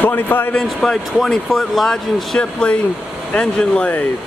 25 inch by 20 foot Lodge and Shipley engine lathe.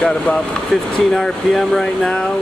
Got about 15 RPM right now.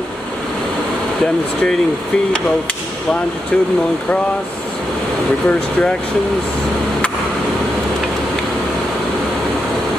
Demonstrating feed both longitudinal and cross, reverse directions,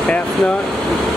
half nut,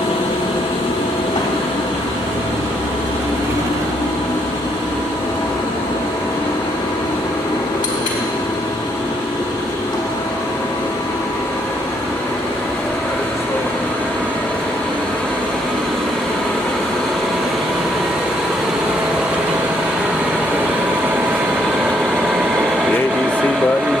button.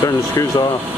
Turn the screws off.